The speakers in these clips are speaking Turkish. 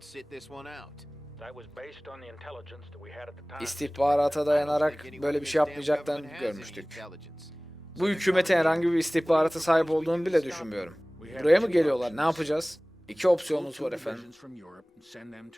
sit this one out. That was based on the intelligence that we had at the time. İstihbarata dayanarak böyle bir şey yapmayacaklarını görmüştük. Bu hükümetin herhangi bir istihbarata sahip olduğunu bile düşünmüyorum. Buraya mı geliyorlar? Ne yapacağız? İki opsiyonumuz var efendim.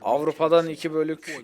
Avrupa'dan iki bölük,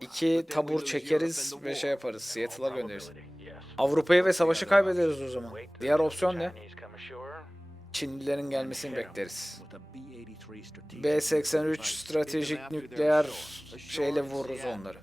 iki tabur çekeriz ve şey yaparız. Seattle'a göndeririz. Avrupa'yı ve savaşı kaybederiz o zaman. Diğer opsiyon ne? Çinlilerin gelmesini bekleriz. B-83 stratejik nükleer şeyle vururuz onları.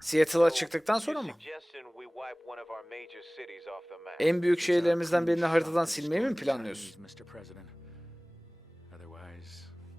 Seattle'a çıktıktan sonra mı? En büyük şehirlerimizden birini haritadan silmeyi mi planlıyorsun?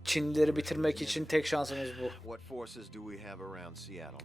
Çinlileri bitirmek için tek şansımız bu.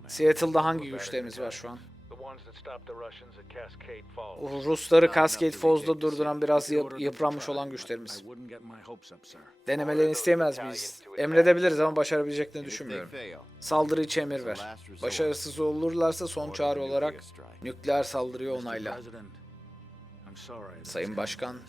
Seattle'da hangi güçlerimiz var şu an? The ones that stopped the Russians at Cascade Falls. Rusları Cascade Falls'da durduran biraz yıp- yıpranmış olan güçlerimiz. Denemelerini isteyemez miyiz? Emredebiliriz ama başarabileceklerini düşünmüyorum. Saldırı için emir ver. Başarısız olurlarsa son çağrı olarak nükleer saldırıyı onayla. Sayın Başkan,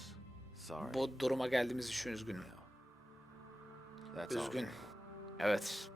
bu duruma geldiğimiz için üzgünüm. Üzgün. Evet.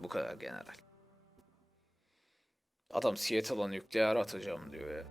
Bu kadar general. Adam Seattle'a nükleer atacağım diyor ya.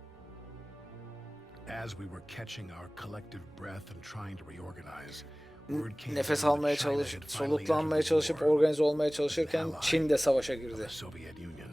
As we were catching our collective breath and trying to reorganize, Nefes almaya that China çalış, had finally soluklanmaya çalışıp organize olmaya çalışırken Çin de savaşa girdi.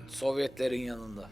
Sovyetlerin yanında.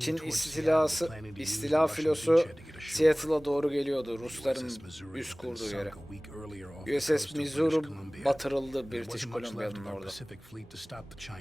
Çin istilası, istila filosu. Seattle'a doğru geliyordu. Rusların üst kurduğu yere. USS Missouri batırıldı British Columbia'nın orada.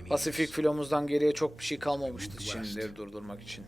Pasifik filomuzdan geriye çok bir şey kalmamıştı West. Çinlileri durdurmak için.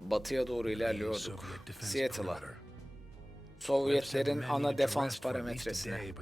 Batıya doğru ilerliyorduk. Seattle'a. Sovyetlerin ana defans parametresine.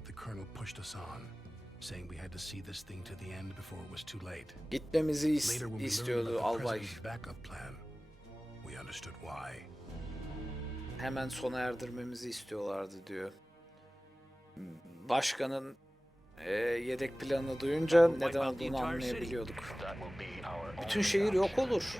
Saying we had to see this thing to the end before it was too late. Gitmemizi is- Later, when we learned istiyordu about the albay. president's backup plan, we understood why. Hemen sona erdirmemizi istiyorlardı diyor. Başkanın e, yedek planını duyunca neden olduğunu anlayabiliyorduk. Bütün şehir yok olur.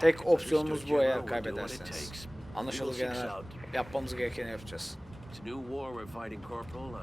Tek opsiyonumuz bu eğer kaybederseniz. Anlaşıldı general. Yapmamız gerekeni yapacağız.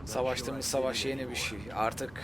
Savaştığımız savaş yeni bir şey. Artık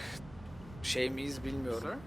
şey miyiz bilmiyorum.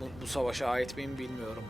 Bu, bu savaşa ait miyim bilmiyorum.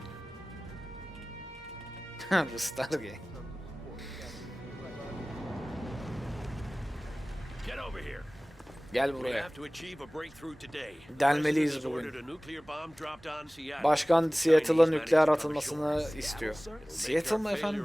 bu Stargate. Gel buraya. Delmeliyiz bugün. Başkan Seattle'a nükleer atılmasını istiyor. Seattle mı efendim?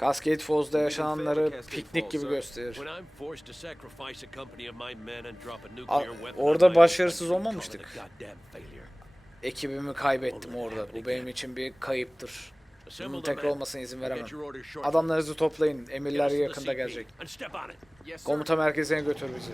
Cascade Falls'da yaşananları piknik gibi gösterir. A orada başarısız olmamıştık. Ekibimi kaybettim orada. Bu benim için bir kayıptır. Bunun tekrar olmasına izin veremem. Adamlarınızı toplayın. Emirler yakında gelecek. Komuta merkezine götür bizi.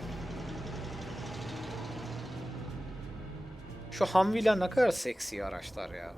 Şu Humvee'ler ne kadar seksi araçlar ya.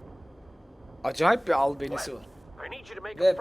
Acayip bir albenisi var. Ve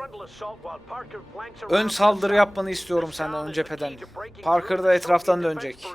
ön saldırı yapmanı istiyorum senden ön cepheden. Parker da etraftan dönecek.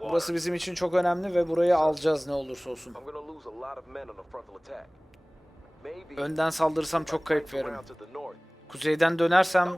Burası bizim için çok önemli ve burayı alacağız ne olursa olsun. Önden saldırırsam çok kayıp veririm. Kuzeyden dönersem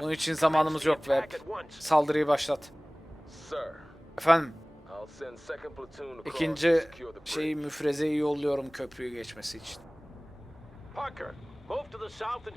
bunun için zamanımız yok Webb. Saldırıyı başlat. Efendim ikinci şeyi müfrezeyi yolluyorum köprüyü geçmesi için.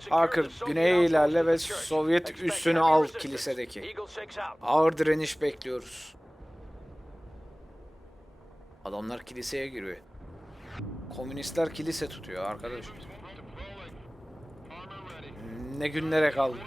Parker güneye ilerle ve Sovyet üssünü al kilisedeki. Ağır direniş bekliyoruz. Adamlar kiliseye giriyor. Komünistler kilise tutuyor arkadaş. Ne günlere kaldı.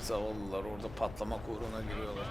Zavallılar orada patlamak uğruna giriyorlar.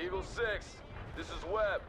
Eagle 6, this is Webb.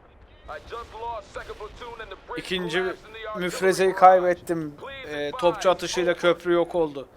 I just lost second platoon and the bridge İkinci müfrezeyi kaybettim. Advise, topçu atışıyla köprü yok oldu.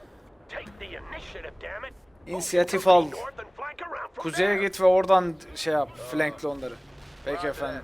İnisiyatif al. Kuzeye git ve oradan şey yap. Flankle onları. Peki efendim.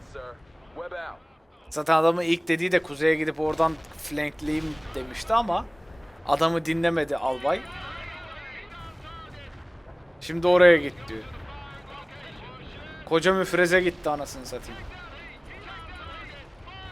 Zaten adamın ilk dediği de kuzeye gidip oradan flankleyeyim demişti ama adamı dinlemedi albay. Şimdi oraya git diyor. Koca müfreze gitti anasını satayım.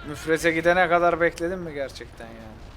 Müfreze gidene kadar bekledin mi gerçekten yani?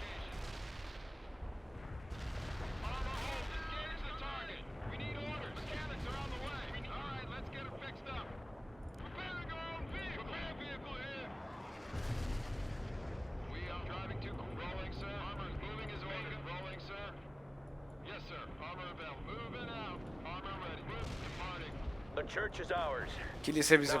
Kilise bizim.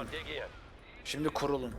Şimdi kurulun.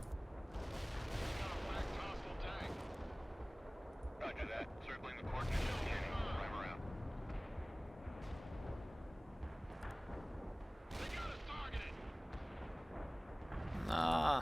Aa.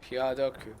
Piyade akıyor.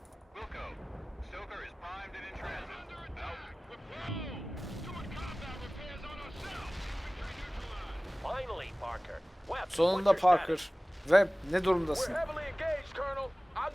Sonunda Parker. Ve ne durumdasın?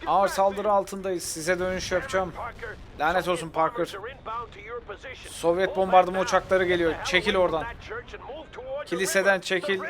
Ağır saldırı altındayız. Size dönüş yapacağım. Lanet olsun Parker. Sovyet now. uçakları geliyor. Çekil oradan. Kiliseden çekil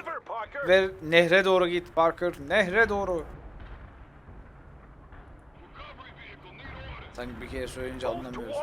ve nehre doğru git Parker. Nehre doğru. Sanki bir kere söyleyince anlamıyoruz.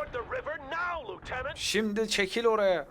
Şimdi çekil oraya.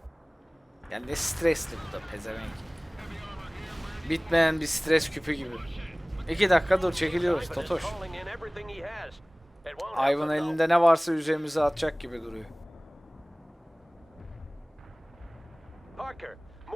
Ya ne stresli bu da pezevenk. Bitmeyen bir stres küpü gibi. İki dakika dur çekiliyoruz Totoş. Ivan elinde ne varsa üzerimize atacak gibi duruyor.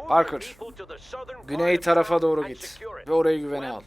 Parker, Güney tarafa doğru git ve orayı güvene al.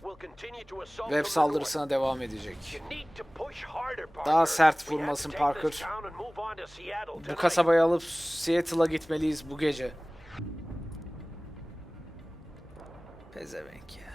Web saldırısına devam edecek. Daha sert vurmasın Parker. Bu kasabayı alıp Seattle'a gitmeliyiz bu gece. Pezevenk ya.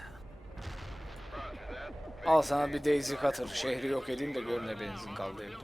Al sana bir Daisy Cutter. Şehri yok edeyim de gör ne benzin kaldı evde.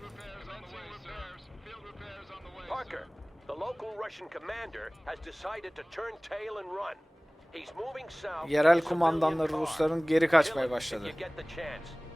Parker, the local Russian commander has decided to turn tail and run. Yerel kumandanları. Rusların geri kaçmaya başladı.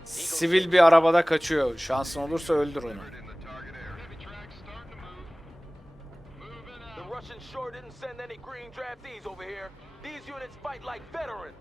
Sivil bir arabada kaçıyor. Şansın olursa öldür onu. The Russians sure didn't send any green draftees over here. These units fight like veterans.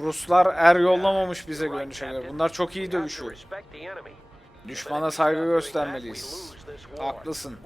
Ruslar er yollamamış bize görünüşe. Bunlar çok iyi dövüşüyor. Düşmana saygı göstermeliyiz. Haklısın.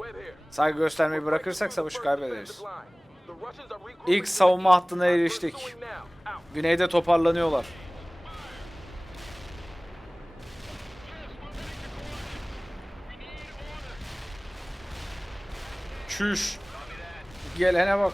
Saygı göstermeyi bırakırsak savaşı kaybederiz. İlk savunma hattına eriştik. Güneyde toparlanıyorlar. Çüş. Gelene bak.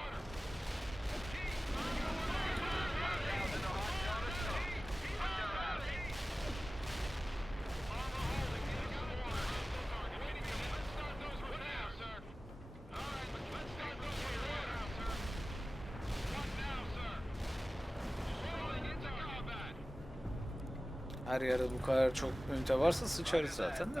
Kadar çok ünite varsa sıçarız zaten de.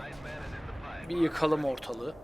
Bir yıkalım ortalığı.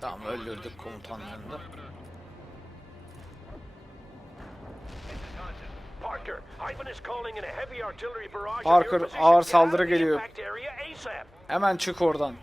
Tamam öldürdük komutanlarını da. Parker, ağır saldırı geliyor. Hemen çık oradan.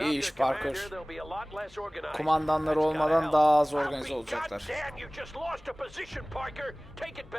İyi iş Parker. gotta olmadan daha az organize olacaklar.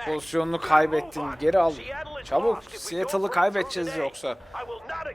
Pozisyonunu kaybettin. Geri al. Çabuk. Seattle'ı kaybedeceğiz yoksa.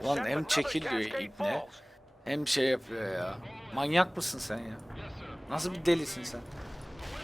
Ulan hem çekil diyor ibne. Hem şey yapıyor ya. Manyak mısın sen ya? Nasıl bir delisin sen?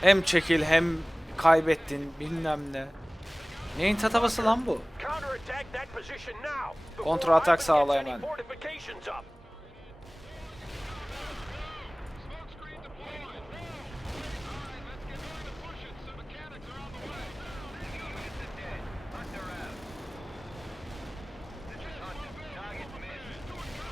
Hem çekil hem kaybettin bilmem ne. Neyin tatavası lan bu? Ivan gets sağla hemen.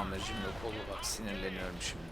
Amircim yok oldu bak sinirleniyorum şimdi.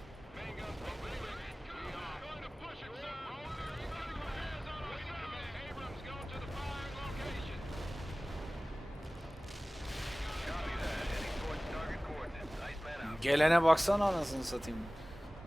Gelene baksana anasını satayım.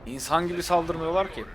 İnsan gibi saldırmıyorlar ki.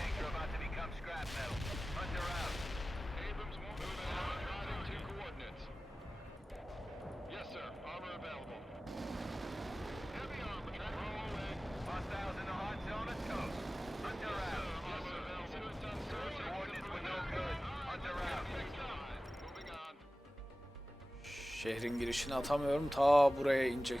Şehrin girişini atamıyorum. Ta buraya inecek.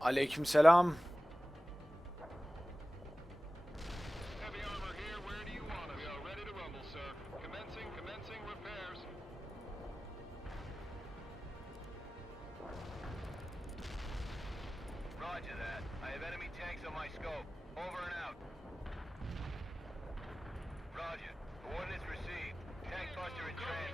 Aleykümselam.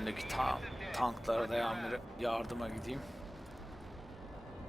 Öndeki ta tanklara da yardıma, gideyim.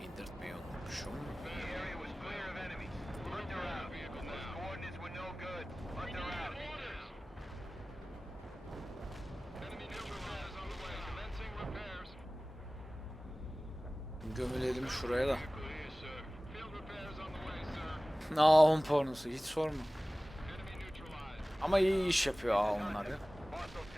İndirtmeyi unutmuşum. Gömülelim şuraya da. Naum pornosu hiç sorma. Ama iyi iş yapıyor onlar ya.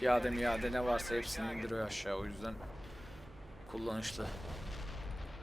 Piyade miyade ne varsa hepsini indiriyor aşağı o yüzden kullanışlı.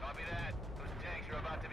Copy that. Those tanks are about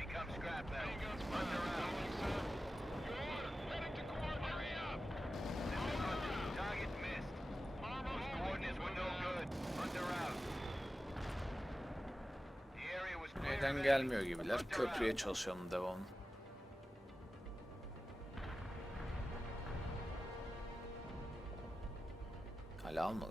here.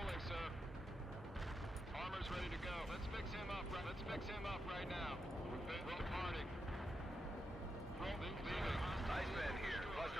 Cluster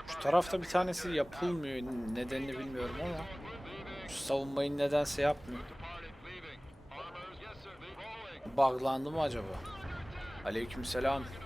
Şu tarafta bir tanesi yapılmıyor. Nedenini bilmiyorum ama. Şu savunmayı nedense yapmıyor. Buglandı mı acaba? Aleykümselam. We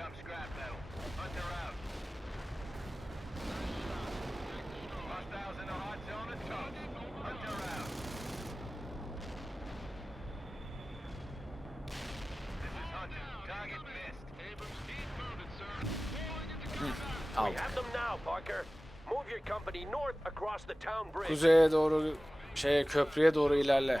Kuzeye doğru şeye köprüye doğru ilerle.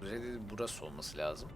Kuzey dedi burası olması lazım.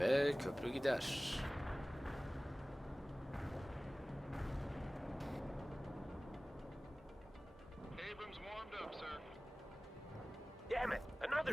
Ve köprü gider.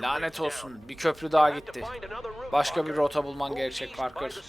Lanet olsun. Bir köprü daha gitti. Başka bir rota bulman gerekecek Parker.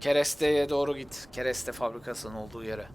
Kereste'ye doğru git. Kereste fabrikasının olduğu yere.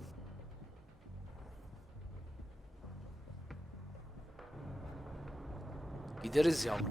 Gideriz yavrum.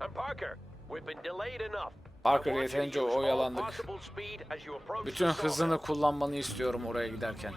And Parker, we've been delayed enough. Parker yeterince oyalandık. Bütün hızını kullanmanı istiyorum oraya giderken.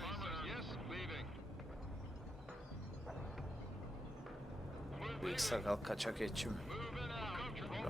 Büyük sakal kaçak etçi mi?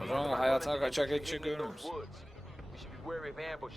Zaman hayatına kaçak etçi görür ambushes.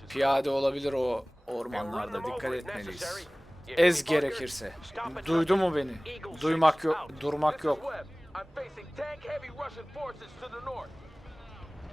Piyade olabilir o ormanlarda dikkat etmeliyiz. Ez gerekirse. Duydu mu beni? Duymak yok, durmak yok.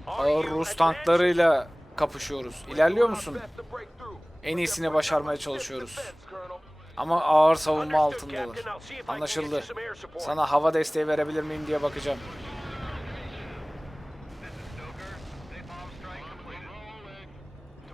Ağır Rus tanklarıyla kapışıyoruz. İlerliyor musun? En iyisini başarmaya çalışıyoruz. Ama ağır savunma altındalar. Anlaşıldı. Sana hava desteği verebilir miyim diye bakacağım.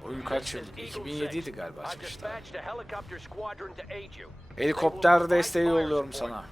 Oyun kaç yıl? 2007 idi galiba I çıkmıştı. dispatched a helicopter squadron to aid you. Helikopter desteği yolluyorum sana.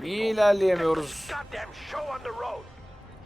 Niye ilerleyemiyoruz?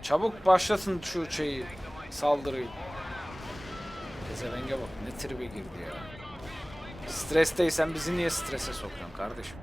Çabuk başlatın şu şeyi, saldırıyı. Pezevenge bak ne tribe girdi ya. Stresteysen bizi niye strese sokuyorsun kardeşim?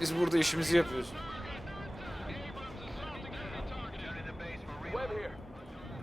Biz burada işimizi yapıyoruz. Webb here.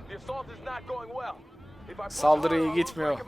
The assault is not going well. If I push Saldırı iyi hard, I'll lose my gitmiyor.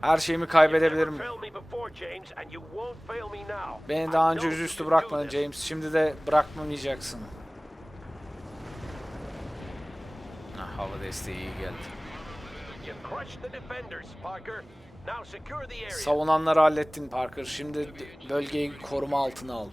Her şeyimi kaybedebilirim. Beni daha önce yüzüstü bırakmadın. James. Şimdi de bırakmayacaksın. Ah, hava desteği iyi geldi. Savunanları hallettin Parker. Şimdi bölgeyi koruma altına al.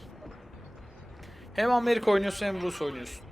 Hem Amerika oynuyorsun hem Rus oynuyorsun.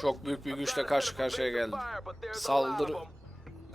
Çok büyük bir güçle karşı karşıya geldim. 'em.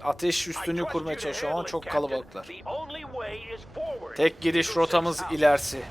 ateş trust kurmaya çalışıyor ama çok kalabalıklar. Tek gidiş rotamız ilerisi.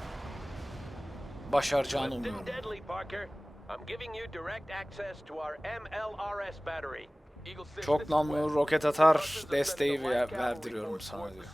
Başaracağını umuyorum. deadly, Parker. I'm giving you direct access to our MLRS battery. Eagle 6, Çok namlu roket atar desteği ver- verdiriyorum sana diyor.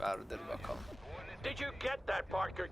Verdir bakalım. Parker?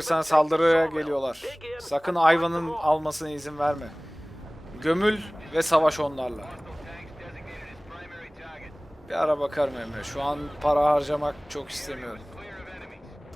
The saldırıya geliyorlar. Sakın Ivan'ın almasına izin verme. Gömül ve savaş onlarla. Bir ara bakarım Emre. Şu an para harcamak çok istemiyorum.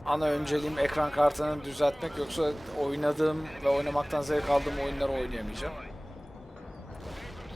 Ana önceliğim ekran kartını düzeltmek yoksa oynadığım ve oynamaktan zevk aldığım oyunları oynayamayacağım.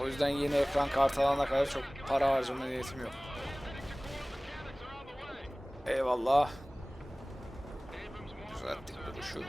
O yüzden yeni ekran kartı alana kadar çok para harcama niyetim yok. Eyvallah. Düzelttik duruşu.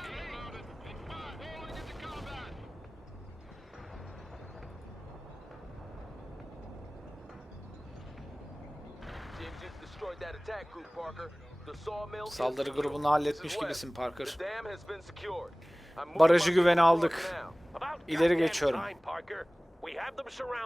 Saldırı grubunu halletmiş gibisin Parker. Barajı güvene aldık. İleri geçiyorum.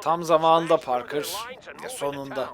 Tam zamanında Parker. Ya sonunda.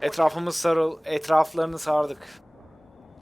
Etrafımız sarıl, etraflarını sardık.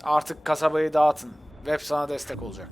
Artık kasabayı dağıtın. Web sana destek olacak.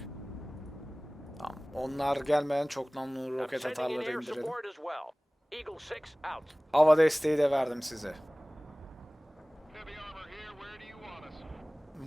Tamam. Onlar gelmeden çok namlu roket atarları indirelim. support as well. Eagle 6 out. Hava desteği de verdim size.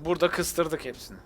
Burada kıstırdık hepsini.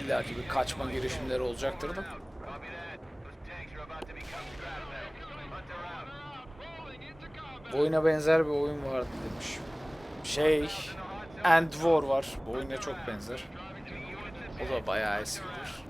İlla ki bir kaçma girişimleri olacaktır da. Bu oyuna benzer bir oyun vardı demiş. Şey, End War var. Bu oyuna çok benzer. O da bayağı eskidir.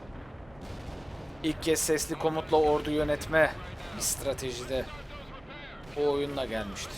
İlk kez sesli komutla ordu yönetme stratejide o oyunla gelmişti.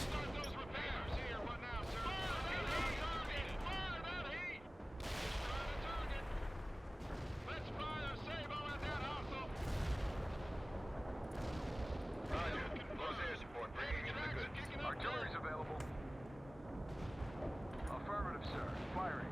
Let's fire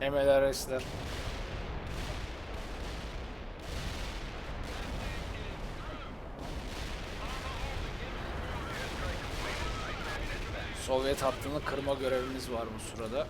Sable at that Sovyet hattını kırma görevimiz var bu sırada.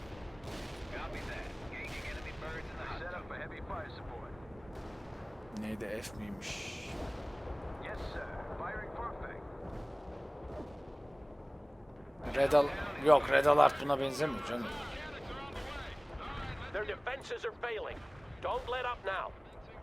Neydi F miymiş? Red Al Yok Red Alert buna benzemiyor canım.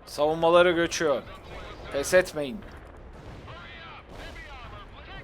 Savunmaları göçüyor. Pes etmeyin.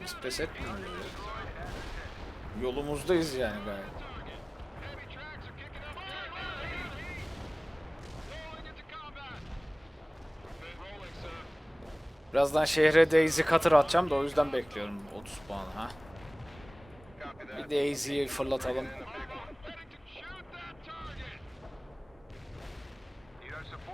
Biz pes etmiyoruz. Yolumuzdayız yani gayet. Birazdan şehre Daisy Cutter atacağım da o yüzden bekliyorum 30 puan ha. Bir Daisy'yi fırlatalım.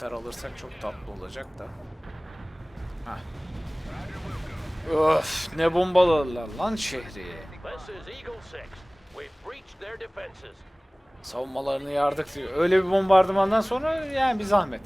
Helikopter alırsak çok tatlı olacak da. Heh. Öf ne bombaladılar lan şehri. This is Eagle 6. We've breached their defenses. Savunmalarını yardık diyor. Öyle bir bombardımandan sonra yani bir zahmet.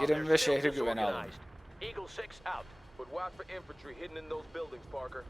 Girin ve şehri güvene alın. disorganized. Eagle 6 out. But watch for infantry hidden in those buildings, Parker.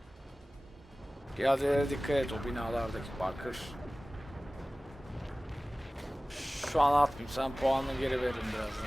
Piyadelere dikkat et o binalardaki Parker. Şu an atmayayım. Sen puanını geri verin birazdan.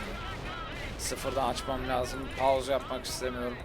Sıfırdan açmam lazım. Pause yapmak istemiyorum.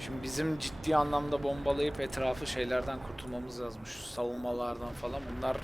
Şimdi bizim ciddi anlamda bombalayıp etrafı şeylerden kurtulmamız lazım. Şu savunmalardan falan. Bunlar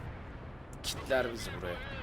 kitler bizi buraya.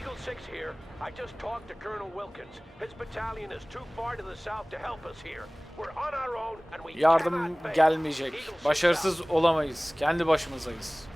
Eagle 6 here. I just talked to Colonel Wilkins. His battalion is too far to the south to help us here. We're on our own and we Yardım gelmeyecek. Eagle 6 Başarısız olamayız. Kendi başımızayız.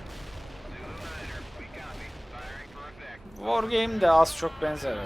War Game de az çok benzer.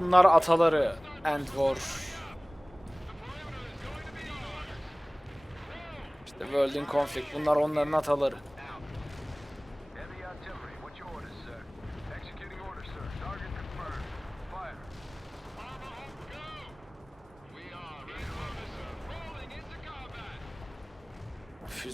Bunlar ataları. End War. İşte World in Conflict. Bunlar onların ataları.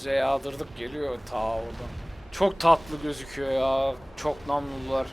Füze yağdırdık geliyor ta oradan. Çok tatlı gözüküyor ya. Çok namlular.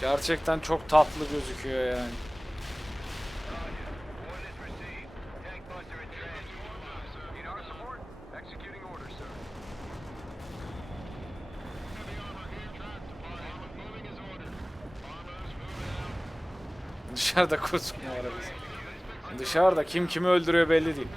Gerçekten çok tatlı gözüküyor yani. Dışarıda var biz. Dışarıda kim kimi öldürüyor belli değil.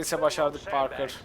Neredeyse başardık Parker.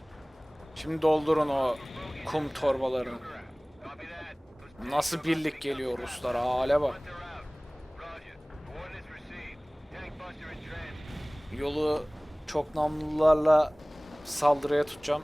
Şimdi doldurun o kum torbalarını. Nasıl birlik geliyor Ruslara hale bak. Yolu çok namlularla saldırıya tutacağım.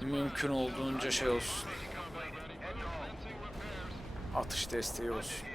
Mümkün olduğunca şey olsun. Atış desteği olsun.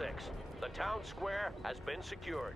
6. The town square has been secured.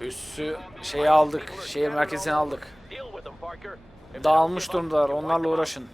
Üssü şeyi aldık. Şehir merkezini aldık. Dağılmış durumdalar. Onlarla uğraşın.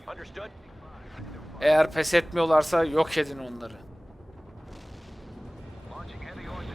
Eğer pes etmiyorlarsa yok edin onları. Launching heavy ordnance.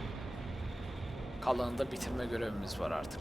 Kalanını da bitirme görevimiz var artık.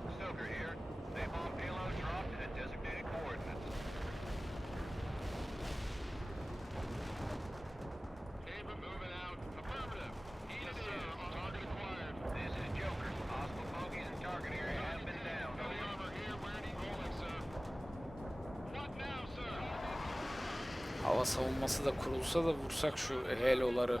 Savunması da kurulsa da vursak şu heloları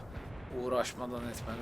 uğraşmadan etmeden.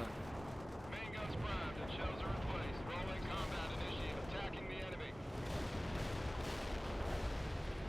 Main gun Response primed and shells are in place. Rolling combat initiative. Attacking the enemy.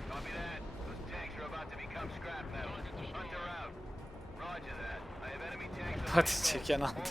Copy that. Those tanks are about to become scrap metal. Hunter out. Roger that. I have enemy tanks on Hadi my scope. çeken out.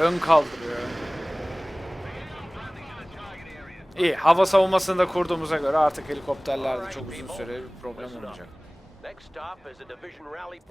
Ön kaldırıyor. Friendly's in the target area. İyi. Hava savunmasını da kurduğumuza göre artık helikopterlerde çok uzun süre bir problem olmayacak.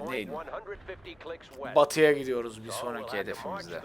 Neydi? 150 clicks west. Batıya gidiyoruz bir sonraki hedefimizde.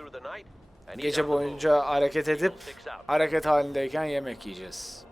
Gece boyunca hareket edip hareket halindeyken yemek yiyeceğiz.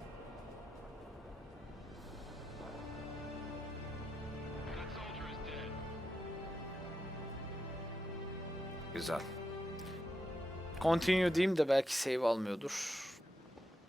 Güzel. Continue diyeyim de belki save almıyordur.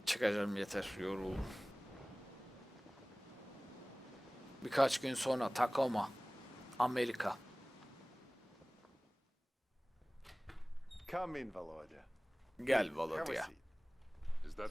Çıkacağım yeter yoruldum. Birkaç gün sonra Tacoma, Amerika. Come in, Volodya. Gel Volodya.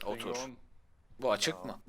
Otur. Bu açık mı?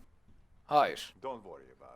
Hayır.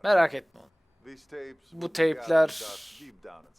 Merak etme. Bu teypler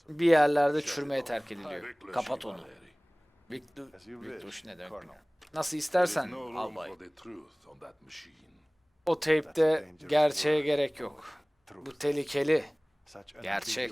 bir yerlerde çürümeye terk ediliyor. Kapat onu. Victor, Victor ne demek bilmiyorum. Nasıl istersen albay. O teypte gerçeğe gerek yok. Bu tehlikeli. Gerçek.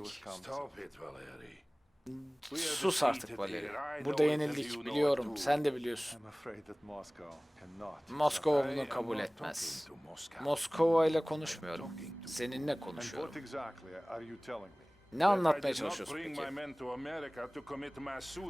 Sus artık Valeri. Burada yenildik biliyorum. Sen de biliyorsun. Moskova bunu kabul etmez. Moskova ile konuşmuyorum. Seninle konuşuyorum. Ne anlatmaya çalışıyorsun peki?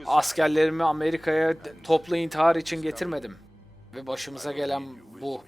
Askerlerimi Amerika'ya toplu intihar için getirmedim. Ve başımıza gelen bu.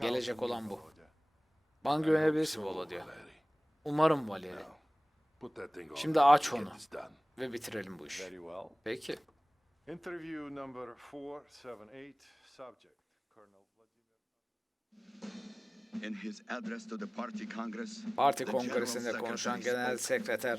Gelecek olan bu. Bana güvenebilirsin Volodya. Valerie, Umarım Valeri. Şimdi aç onu. Ve bitirelim bu işi. Peki. Interview number 478, subject. In his address to the party congress, Parti the kongresinde General konuşan Secretary genel sekreter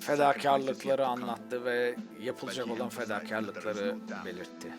fedakarlıkları anlattı ve yapılacak olan fedakarlıkları belirtti.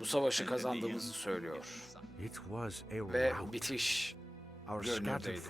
Bu savaşı kazandığımızı söylüyor. Ve bitiş görünürdeydi.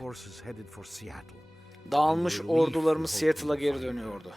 Dağılmış ordularımız Seattle'a geri dönüyordu.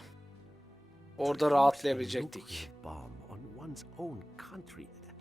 Orada rahatlayabilecektik.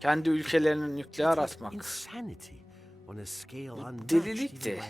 Kendi ülkelerinin nükleer atmak. Bu delilikti.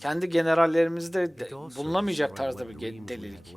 Kendi generallerimizde de bulunamayacak tarzda bir delilik.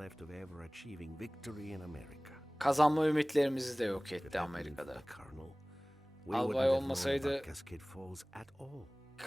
Kazanma ümitlerimizi de yok etti Amerika'da. Albay olmasaydı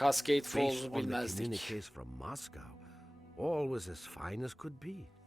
Cascade Falls'u bilmezdik.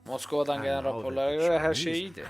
Moskova'dan gelen raporlara göre her şey iyiydi.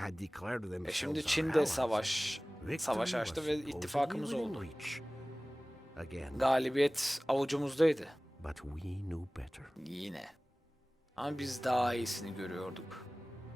E şimdi our Çin de allies, savaş savaş açtı ve ittifakımız oldu. Galibiyet avucumuzdaydı. Yine. Ama biz daha iyisini görüyorduk.